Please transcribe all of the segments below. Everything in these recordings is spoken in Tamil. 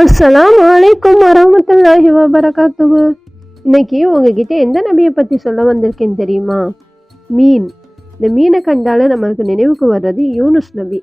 அஸ்லாம் அலைக்கும் வரமத்துல்லாஹி வபரகாத்துஹு. இன்னைக்கு உங்ககிட்ட எந்த நபியை பற்றி சொல்ல வந்திருக்கேன் தெரியுமா? மீன். இந்த மீனை கண்டாலே நம்மளுக்கு நினைவுக்கு வர்றது யூனுஸ் நபி.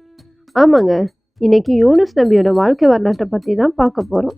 ஆமாங்க இன்னைக்கு யூனுஸ் நபியோட வாழ்க்கை வரலாற்றை பற்றி தான் பார்க்க போகிறோம்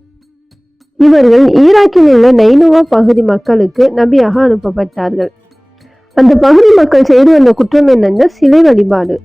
இவர்கள் ஈராக்கில் உள்ள நைனுவா பகுதி மக்களுக்கு நபியாக அனுப்பப்பட்டார்கள். அந்த பகுதி மக்கள் செய்து வந்த குற்றம் என்னென்ன சிலை வழிபாடு.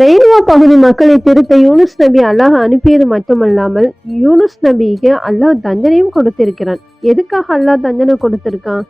நைனுவா பகுதி மக்களை திருத்த யூனுஸ் நபி அல்லாஹ் அனுப்பியது மட்டுமல்லாமல் யூனுஸ் நபிக்கு அல்லாஹ் தண்டனையும் கொடுத்திருக்கிறான். எதுக்காக அல்லாஹ் தண்டனை கொடுத்திருக்கான்?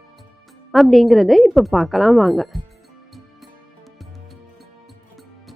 அப்படிங்கிறத இப்ப பார்க்கலாம் வாங்க.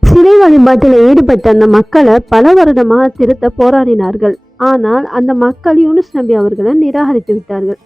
சிலை வழிபாட்டில் ஈடுபட்ட அந்த மக்களை பல வருடமாக திருத்த போராடினார்கள். ஆனால் அந்த மக்கள் யூனுஸ் நபி அவர்களை நிராகரித்து விட்டார்கள்.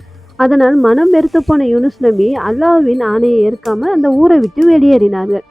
அதனால் மனம் வெறுத்து போன யூனுஸ் நபி அல்லாஹ்வின் ஆணையை ஏற்காம அந்த ஊரை விட்டு வெளியேறினார்கள்.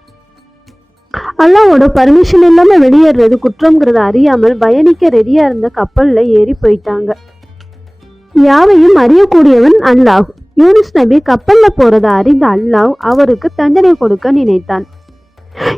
அல்லாவோட பர்மிஷன் இல்லாமல் வெளியேறது குற்றம்ங்கிறத அறியாமல் பயணிக்க ரெடியா இருந்த கப்பல்ல ஏறி போயிட்டாங்க. யாவையும் அறியக்கூடியவன் அல்லாஹ். யூனிஸ் நபி கப்பல்ல போகிறத அறிந்த அல்லாஹ் அவருக்கு தண்டனை கொடுக்க நினைத்தான்.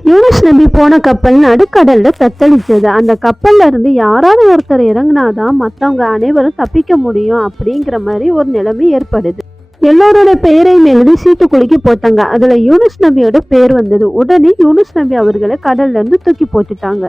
யூனிஸ் நபி போன கப்பல் நடுக்கடல்ல தத்தளிச்சது அந்த கப்பல்ல இருந்து யாராவது ஒருத்தர் இறங்குனாதான் மத்தவங்க அனைவரும் தப்பிக்க முடியும் அப்படிங்கிற மாதிரி ஒரு நிலைமை ஏற்படுது. எல்லோரோட பெயரையும் எழுதி சீட்டு குலுக்கி போட்டாங்க. அதுல யூனுஸ் நபியோட பேர் வந்தது. உடனே யூனுஸ் நபி அவர்களை கடல்ல இருந்து தூக்கி போட்டுட்டாங்க.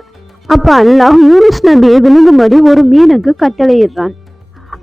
அப்ப அல்லாஹ் யூனுஸ் நபியை விழுங்கும்படி ஒரு மீனுக்கு கட்டளையிடுறான்.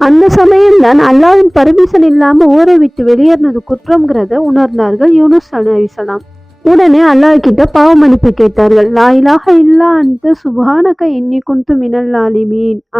அந்த சமயம்தான் அல்லாவின் பர்மிஷன் இல்லாம ஊரை விட்டு வெளியேறினது குற்றம்ங்கிறத உணர்ந்தார்கள் யூனுஸ் அலிசலாம். உடனே அல்லாஹ் கிட்ட பாவ மன்னிப்பு கேட்டார்கள். லாயிலாக இலாஹ இல்லா அந்த சுபானக இன்னி குந்து மினல்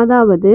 அதாவது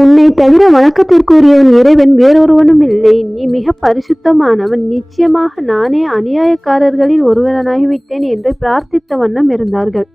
உன்னை தவிர வணக்கத்திற்குரியவன் இறைவன் வேறொருவனும் இல்லை. நீ மிக பரிசுத்தமானவன். நிச்சயமாக நானே அநியாயக்காரர்களில் ஒருவனாகிவிட்டேன் என்று பிரார்த்தித்த வண்ணம் இருந்தார்கள்.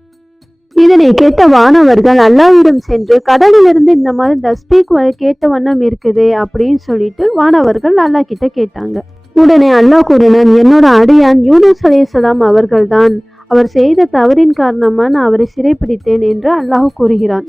இதனை கேட்ட வானவர்கள் அல்லாவிடம் சென்று கடலிலிருந்து இந்த மாதிரி தஸ்பீக் கேட்ட வண்ணம் இருக்குதே அப்படின்னு சொல்லிட்டு வானவர்கள் அல்லாஹ் கிட்ட கேட்டாங்க. உடனே அல்லாஹ் கூறினான் என்னோட அடியான் யூனுஸ் அலேசலாம் அவர்கள்தான். அவர் செய்த தவறின் காரணமா நான் அவரை சிறைப்பிடித்தேன் என்று அல்லாஹ் கூறுகிறான்.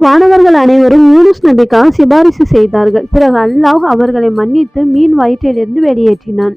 வானவர்கள் அனைவரும் யூனுஸ் நபிக்காக சிபாரிசு செய்தார்கள். பிறகு அல்லாஹ் அவர்களை மன்னித்து மீன் வயிற்றிலிருந்து வெளியேற்றினான்.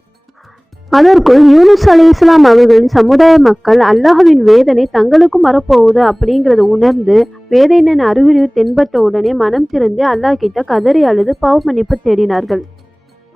அதற்குள் யூனுஸ் அலி இஸ்லாம் அவர்களின் சமுதாய மக்கள் அல்லாஹ்வின் வேதனை தங்களுக்கும் வரப்போகுது அப்படிங்கிறத உணர்ந்து வேதனையின் அறிகுறி தென்பட்ட உடனே மனம் திறந்து அல்லாஹ் கிட்ட கதறி அழுது பாவ மன்னிப்பு தேடினார்கள்.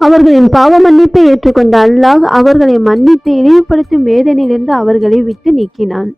அவர்களின் பாவ மன்னிப்பை ஏற்றுக்கொண்ட அல்லாஹ் அவர்களை மன்னித்து இழிவுபடுத்தும் வேதனையிலிருந்து அவர்களை விட்டு நீக்கினான்.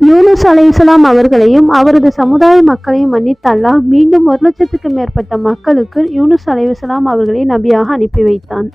யூனுஸ் அலைஹிஸ்ஸலாம் அவர்களையும் அவரது சமுதாய மக்களையும் மன்னித்த அல்லாஹ் மீண்டும் ஒரு லட்சத்துக்கு மேற்பட்ட மக்களுக்கு யூனுஸ் அலைஹிஸ்ஸலாம் அவர்களை நபியாக அனுப்பி வைத்தான்.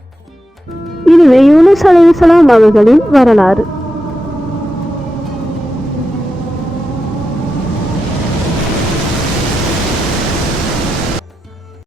இதுவே யூனுஸ் அலைஹிஸ்ஸலாம் அவர்களின் வரலாறு.